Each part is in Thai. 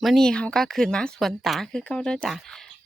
เมื่อนี้เขาก็ขึ้นมาสวนตาคือเก้าเด้อจ้ะ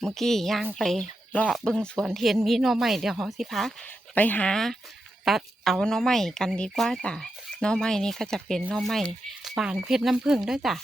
เมื่อกี้ย่างไปเลาะบิ่งสวนเทียนมีหน่อไม้เดี๋ยวเขาสิพาไปหา ตัดเอาหน่อไม้กันดีกว่าจ้ะหน่อไม้นี่ก็จะเป็นหน่อไม้หวานเพชรน้ำผึ้งด้วยจ้ะ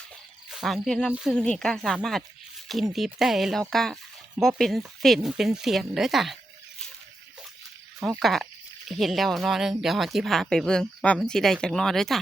หวานเพชรน้ำผึ้งนี่ก็สามารถกินดิบได้แล้วก็บ่เป็นเส้นเป็นเสียนด้อจ้ะเขาก็เห็นแล้วนอหนึงเดี๋ยวเขาจิพาไปเบิ่งว่ามันสิได้จากนอด้อจ้ะ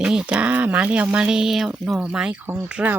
นี่จ้ามาแล้วมาแล้วหน่อไม้ของเรา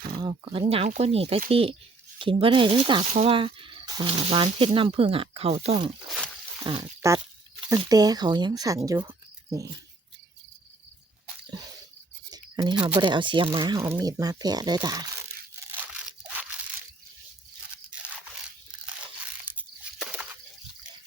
เอากันเหงาก็นี่ก็ที่กินบ่ได้ด้วยจ้ะเพราะว่าอ่าหวานเพชรน้ำผึ้งอะ เขาต้องอตัดตั้งแต่เขายังสั่นอยู่นี่อันนี้เขาบ่ได้เอาเสียมมาเขาเอามีดมาแทะเลยจ้ะ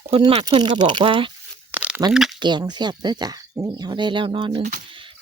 คนหมักเพิ่นก็บอกว่า มันแกงแซ่บด้วยจ้ะ นี่เขาได้แล้วนอนนึง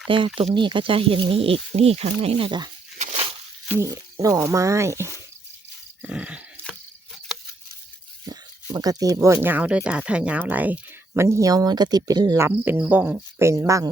แต่ตรงนี้ก็จะเห็นมีอีกนี่ข้างในนะจ้ะนี่หน่อไม้อ่ามันก็ตีบดยาวด้วยจ้ะถ้ายาวไรมันเหี่ยวมันก็ตีเป็นล้ำเป็นบ้องเป็นบัง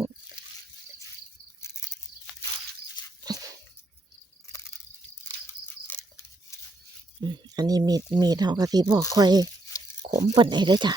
อันนี้มีดมีดเขาก็ตีบอกค่อยขมปานไหนได้จ้ะ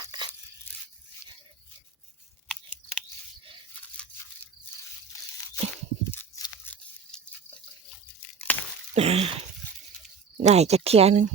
ได้จะเคลียร์นึง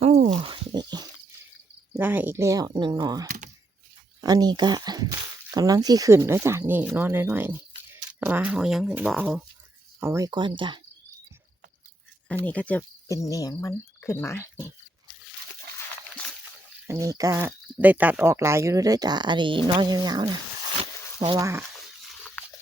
โอ้นี่ได้อีกแล้วหนึ่งหนอ อันนี้ก็กำลังที่ขึ้นแล้วจ้ะนี่นอนน้อยๆนี่แต่ว่าเขายังบอกเอา เอาไว้ก่อนจ้ะ อันนี้ก็จะเป็นแหนงมันขึ้นมานี่อันนี้ก็ได้ตัดออกหลายอยู่ด้วยจ้ะอันนี้นอนยาวๆนะเพราะว่า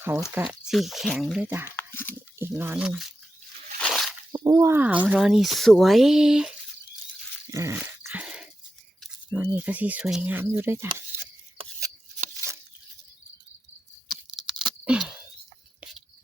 เขาก็สีแข็งด้วยจ้ะอีกนอนหนึ่ง ว้าวนอนนี่สวยอ่านอนนี่ก็สีสวยงามอยู่ด้วยจ้ะ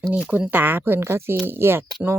อันนี้คุณตาเพิ่นก็สิแยกนอ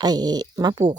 ไอ้มาปลูก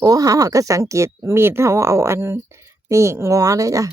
โอ้เฮาก็สังเกตมีดเฮาเอาอันนี่งอเลยจ้ะ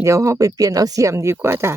เดี๋ยวเฮาไปเปลี่ยนเอาเสียมดีกว่าจ้ะ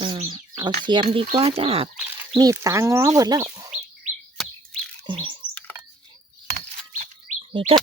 อ่าเอาเสียมดีกว่าจ้ะ มีดตางอหมดแล้ว นี่ก็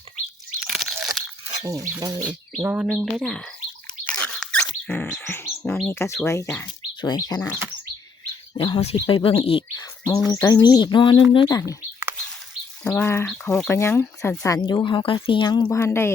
นี่ได้อีกนอหนึงด้วยจ้ะอ่านอนนี่ก็สวยจ้ะสวยขนาด เดี๋ยวเราสิไปเบิ่งอีกมองนึงก็มีอีกนอหนึงด้วยจ้ะแต่ว่าเขาก็ยังสันๆอยู่เขาก็สิยังบ้านได้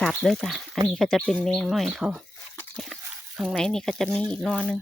สับด้วยจ้ะอันนี้ก็จะเป็นแมงหน่อยเขาข้างในนี่ก็จะมีอีกนอหนึง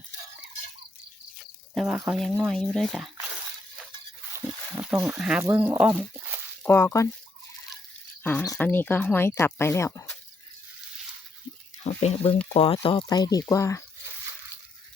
แต่ว่าเขายังน้อยอยู่ด้วยจ้ะ ต้องหาเบิ้งอ้อมกอก่อนอ่าอันนี้ก็ห้อยตับไปแล้วเอาไปเบิ้งกอต่อไปดีกว่า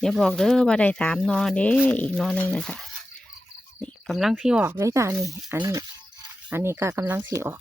อย่าบอกเด้อว่าได้สามนอเด้อีกนอหนึ่งนะจ๊ะนี่กำลังที่ออกเลยจ้ะนี่ อันนี้ อันนี้ก็กำลังสีออก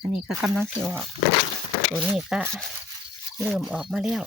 อันนี้ก็กำลังสีออก ตัวนี้ก็เริ่มออกมาแล้ว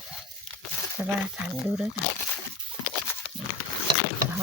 แต่ว่าสันดูด้วยจ้ะ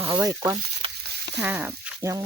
เอาไว้ก่อน ถ้ายัง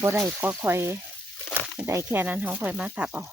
บ่ได้ก็ค่อยได้แค่นั้นเขาค่อยมาสับเอา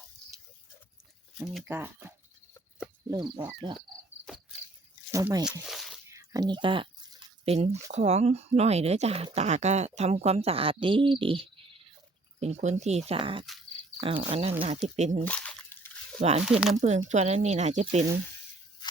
อันนี้ก็เริ่มออกแล้วแล้วใหม่ อันนี้ก็เป็นของหน่อยเลยจ้ะตาก็ทำความสะอาดดีดี เป็นคนที่สะอาดอ้าวอันนั้นน่าจะเป็นหวานเผ็ดน้ำผึ้งส่วนอันนี้น่าจะเป็น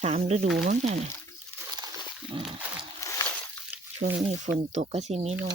สามฤดูมั้งจ้ะเนี่ยอ่า ช่วงนี้ฝนตกก็สิมีนอ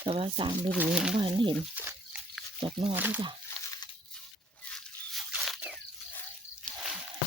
แต่ว่าสามฤดูยังไม่เห็นจากนอด้วยจ้ะ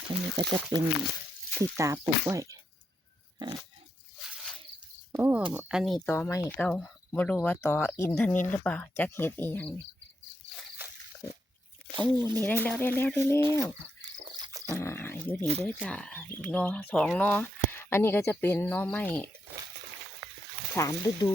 อันนี้ก็จะเป็นที่ตาปลูกไว้อ่าโอ้ อันนี้ต่อไม้เก่าไม่รู้ว่าต่ออินทนินหรือเปล่าจักเห็ดอีหยังนี่โอ้ นี่ได้แล้วได้แล้วได้แล้วอ่า อยู่นี่ด้วยจ้ะอีกนอสองนออันนี้ก็จะเป็นนอไม้ สามฤดู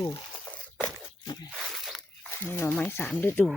นี่หน่อไม้สามฤดู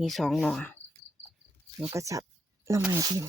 มีสองหน่อแล้วก็สับหน่อไม้พิน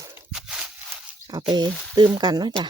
เอาไปตื้มกันเนาะจ้ะ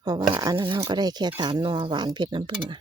เพราะว่าอันนั้นเราก็ได้แค่สามหน่อหวานเผ็ดน้ำผึ้งอะ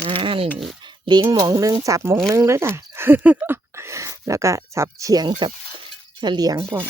อ่านี่เลี้ยงหมองนึงสับหมองนึงด้วยจ้ะ แล้วก็สับเฉียงสับเฉลียงพร้อม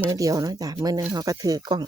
มือเดียวเนาะจ้ะมือหนึงเขาก็ถือกล้อง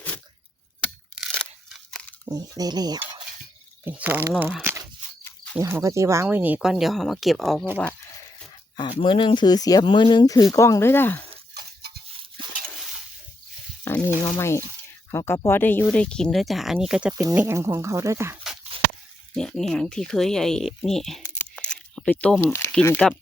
นี่ได้แล้วเป็นสองหนอนี่เขาก็จะวางไว้นี่ก่อนเดี๋ยวเขามาเก็บเอาเพราะว่า อ่า มือหนึงถือเสียบมือหนึงถือกล้องด้วยจ้ะอันนี้หน่อไม้เขาก็พอได้ยู่ได้กินด้วยจ้ะอันนี้ก็จะเป็นแหนงของเขาด้วยจ้ะเนี่ยแหนงที่เคยไอ้นี่เอาไปต้มกินกับ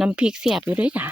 น้ำพริกเสียบอยู่ด้วยจ้ะ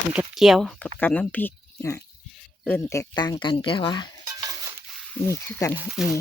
กินกับเจียวกับกับน้ำพริกอะเอื่นแตกต่างกันแต่ว่า นี่คือกันนี่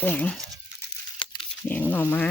แหนงแหนงหน่อไม้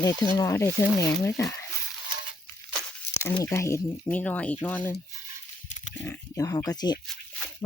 ได้เทิงน้อได้เทิงแหนงเลยจ้ะอันนี้ก็เห็นมีหนออีกหนอหนึงอะเดี๋ยวเขาก็จะ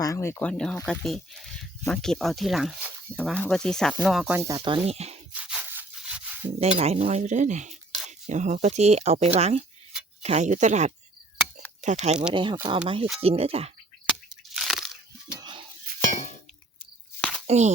วางไว้ก่อนเดี๋ยวเขาก็จะมาเก็บเอาทีหลังแต่ว่าเขาก็จะสับนอก่อนจ้ะตอนนี้ ได้หลายนออยู่เด้วยเนี่ยเดี๋ยวเขาก็จะเอาไปวางขายอยู่ตลาด ถ้าขายบ่ได้เขาก็เอามาให้กินด้วยจ้ะ นี่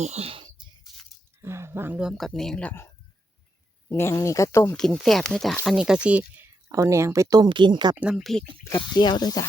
วางรวมกับแหนงแล้วแหนงนี่ก็ต้มกินแซ่บนะจ๊ะอันนี้ก็ที่เอาแหนงไปต้มกินกับน้ำพริกกับเจียวด้วยจ้ะ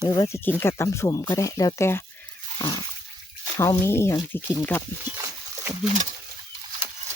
หรือว่าจะกินกับตำสมก็ได้ แล้วแต่เขามีอย่างที่กินกับ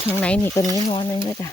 ทางไหนนี่ก็มีน้อยนึงนะจ๊ะ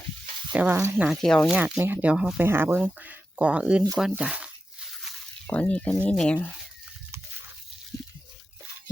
แต่ว่าหนาที่เอายากเนี่ยเดี๋ยวเขาไปหาเบิ่งก่ออื่นก่อนจ้ะก่อนนี้ก็มีแหนง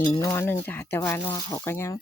นี่นอหนึ่งจ้ะแต่ว่านอเขาก็ยัง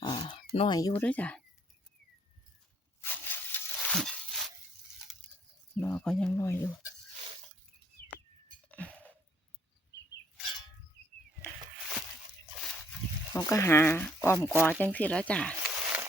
เอ่อน้อยอยู่ด้วยจ้ะนอก็ยังน้อยอยู่เขาก็หาอ้อมกอจังที่แล้วจ้ะ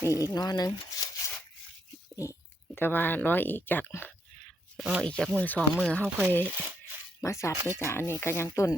นี่อีกนอหนึ่งนี่แต่ว่าร้อยอีกจากร้อยอีกจากมือสองมือเขาค่อยมาสับด้วยจ้ะอันนี้ก็ยังต้น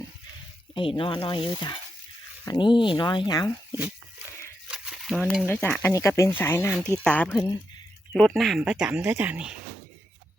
ไอ้นอน้อยอยู่จ้ะ อันนี้น้อยยังอีกน้อยหนึ่งแล้วจ้ะ อันนี้ก็เป็นสายน้ำที่ตาเพิ่นลดน้ำประจำแล้วจ้ะนี่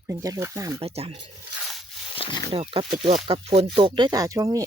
เพิ่นจะลดน้ำประจำดอกก็ประจวบกับฝนตกด้วยจ้ะช่วงนี้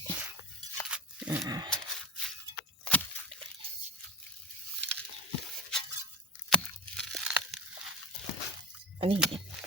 อันนี้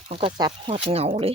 เขาก็สับหอดเงาเลย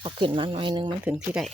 เอาขึ้นมาหน่อยหนึงมันถึงที่ได้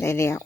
ได้แล้ว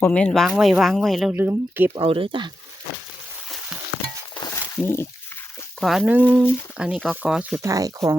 ผมเป็นวางไว้วางไว้แล้วลืมเก็บเอาเด้อจ้ะนี่อีกกอหนึงอันนี้ก็กอสุดท้ายของ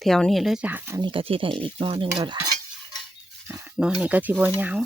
แถวนี้เลยจ้ะอันนี้ก็ที่ได้อีกนอหนึ่งแล้วล่ะนอนี้ก็ที่บัวยาว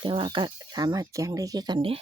แต่ว่าก็สามารถแกงได้คือกันเด้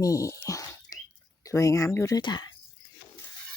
มนี่สวยงามอยู่เด้วยจ้ะ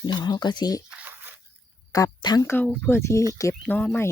เดี๋ยวเราก็สิ กลับทั้งเก่าเพื่อที่เก็บน้อไม้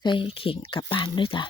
ใส่เข่งกลับบ้านด้วยจ้ะ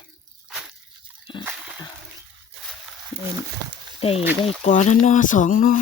ได้ได้กอละหนอสองนอ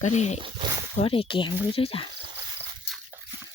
ก็ได้พอได้แกงด้วยด้วยจ้ะ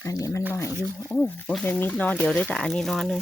อันนี้มันหน่อยอยู่ โอ้โหเป็นมีนอเดียวด้วยจ้ะอันนี้นอหนึง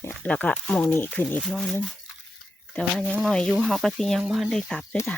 เนี่ยแล้วก็มองนี้ขึ้นอีกนอหนึงแต่ว่ายังหน่อยอยู่เขาก็สิยังบ้านได้สับด้วยจ้ะ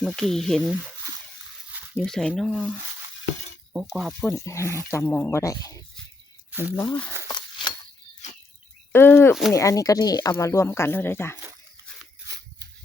เมื่อกี้เห็นอยู่ใส่นอ กว่าพุ่นจำมองบ่ได้เห็นบ่เออนี่อันนี้ก็นี่เอามารวมกันแล้วเด้อจ้ะ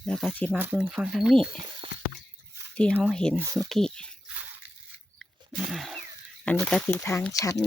แล้วก็สิมาเบิ่งฟังทางนี้ ที่เขาเห็นเมื่อกี้อันนี้ก็ที่ทางชั้น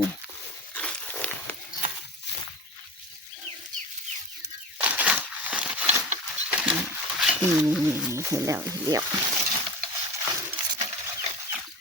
อืมเห็นแล้วเห็นแล้ว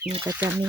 นี่ก็จะมี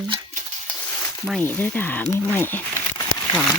ใหม่ด้วยจ้ะมีใหม่สอง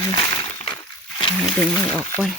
ดึงไม่ออกก่อน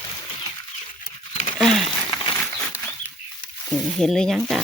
เห็นเลยยังจ้ะ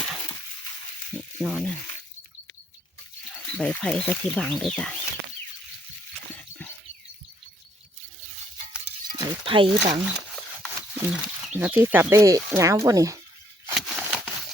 นอนนั่นใบไผ่ก็ที่บังด้วยจ้ะใบไผ่บังอืมแล้วที่จับได้ยาวป่ะนี่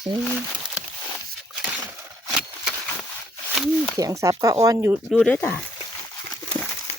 เอ้ยอืมเสียงสับก็อ่อนอยู่อยู่ด้วยจ้ะ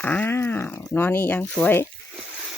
อ้าวนอนนี่ยังสวย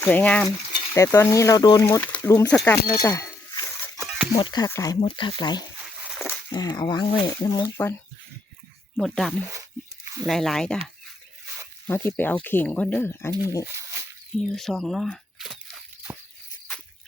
สวยงาม แต่ตอนนี้เราโดนมดลุมสกรรมแล้วจ้ะมดคาไก่มดคาไก่อ่าเอาวางไว้น้ำมุกก่อนมดดำหลายๆจ้ะเราที่ไปเอาเข่งก่อนเด้ออันนี้มีอยู่สองเนาะ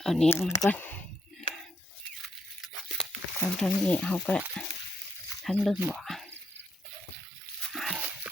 เอาเนี้มันก่อนตอนทางนี้เขาก็ท่านเริ่มบอก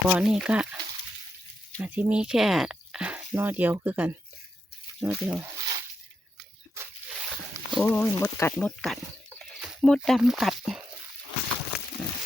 ก่อนนี่ก็ อาจจะมีแค่นอเดียวคือกันนอเดียว โอ้ยมดกัดมดกัด มดดำกัด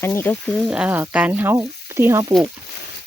อันนี้ก็คือเอ่อการเฮาที่เฮาปลูก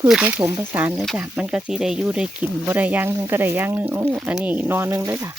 พืชผสมผสานเลยจ้ะมันก็สิได้อยู่ได้กินบ่ได้ย่างหนึงก็ได้ย่างหนึงโอ้อันนี้นอหนึงเลยจ้ะ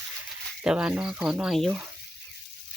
แต่ว่านอเขาน้อยอยู่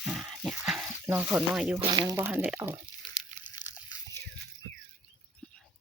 อ่าเนี่ยนอเขาน้อยอยู่ยังบ่ทันได้เอา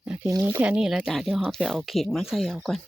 อะทีนี้แค่นี้แล้วจ้ะเดี๋ยวเราไปเอาเข่งมาใส่เอาก่อน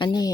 อันนี้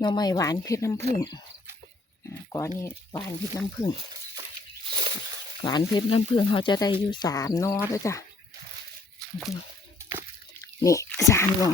น่อไม้หวานเพชรน้ำผึ้งก่อนนี้หวานเพชรน้ำผึ้งหวานเพชรน้ำผึ้งเขาจะได้อยู่สามนอแล้วจ้ะนี่สามนอ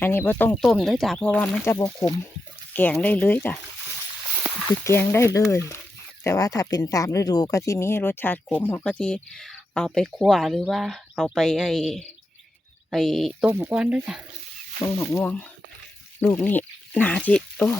อันนี้ไ่ต้องต้มด้วยจ้ะเพราะว่ามันจะบกขมแกงได้เลยจ้ะคือแกงได้เลย แต่ว่าถ้าเป็นตามฤดูก็ที่มีรสชาติขมเขาก็ที่เอาไปคั่วหรือว่าเอาไปไอไอต้มก้อนด้วยจ้ะลงหอกม่วง ลูกนี่หนาจิโอ้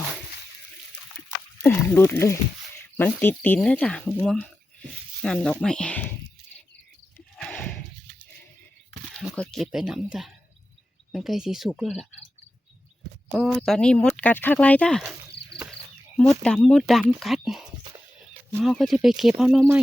หลุดเลย มันติดตินนะจ้ะหอกม่วงน้ำดอกไม้เราก็เก็บไปน้ำจ้ะ มันใกล้สีสุกแล้วล่ะโอ้ตอนนี้มดกัดคักไรจ้ะ มดดำมดดำกัด เราก็จะไปเก็บเอาหน่อไม้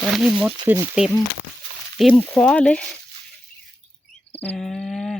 ตอนนี้มดขึ้นเต็ม เต็มคอเลย อ่า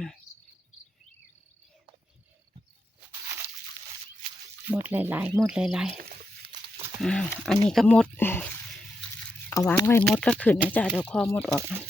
หมดหลายๆ หมดหลายๆ อ้าว อันนี้ก็หมด เอาวางไว้หมดก็ขึ้นนะจ๊ะเดี๋ยวคอหมดออกนะ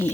นี่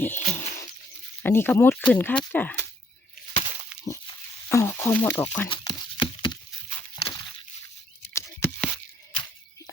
อันนี้ก็หมดขึ้นครับจ้ะ อาคอหมดออกก่อน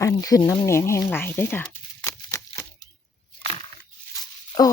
อันขึ้นน้ำแหนงแห้งไหลด้วยจ้ะ โอ้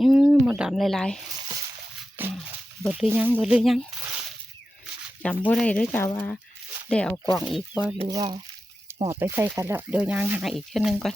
ยหมดดำหลายๆเบิดหรือยังเบิดหรือยังจำบ่ได้ด้วยจ้าว่า ได้เอากล่องอีกว่าหรือว่าห่อไปใส่กันแล้ว เดี๋ยวยางหาอีกแค่นึงก่อน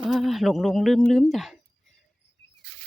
อหลงหลงลืมลืมจ้ะ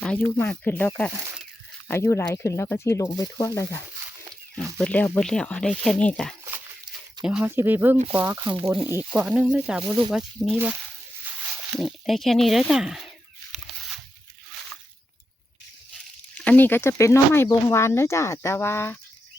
อายุมากขึ้นแล้วก็ อายุหลายขึ้นแล้วก็ที่ลงไปทั่วเลยจ้ะเบิดแล้วเบิดแล้วได้แค่นี้จ้ะเดี๋ยวเขาสิไปเบิ้งกอข้างบนอีกกอนึงเด้วยจ้ะบ่รู้ว่าสิมีบ่นี่ได้แค่นี้เด้จ้ะอันนี้ก็จะเป็นน้องไม้บงวานเด้อจ้ะแต่ว่า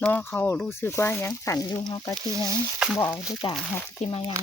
น้องเขารู้สึกว่ายังสั่นอยู่เขาก็ที่ยังบอกด้อจ้ะเขาที่มายัง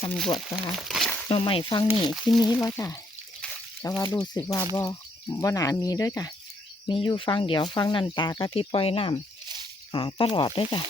สำรวจว่าน้องไม้ฟังนี่ที่มีบ่จ้ะแต่ว่ารู้สึกว่าบ่บ่หนามีด้อจ้ะ มีอยู่ฟังเดียวฟังนันตาก็ที่ปล่อยน้ำอ๋อตลอดด้อจ้ะ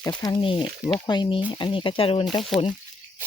แต่ฟังนี่บ่าค่อยมี อันนี้ก็จะโดนแต่ฝน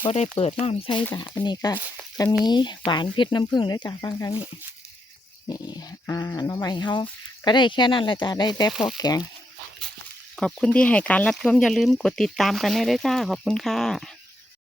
ก็ได้เปิดน้ำใช่จ้ะอันนี้ก็จะมีหวานเพชรน้ำผึ้งด้อจ้ะฟังทางนี้นี่อ่าหน้องใหม่เขาก็ได้แค่นั้นละจ้ะได้แต่พอแกงขอบคุณที่ให้การรับชมอย่าลืมกดติดตามกันได้ด้วยจ้าขอบคุณค่ะ